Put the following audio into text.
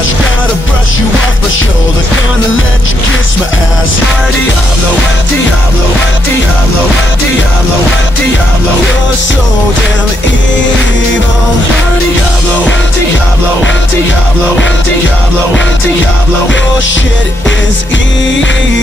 Gotta brush you off my shoulder. Gonna let you kiss my ass. Diablo, Diablo, Diablo, Diablo, Diablo You're so damn evil. Diablo, Diablo, Diablo, Diablo, Diablo Your shit is evil.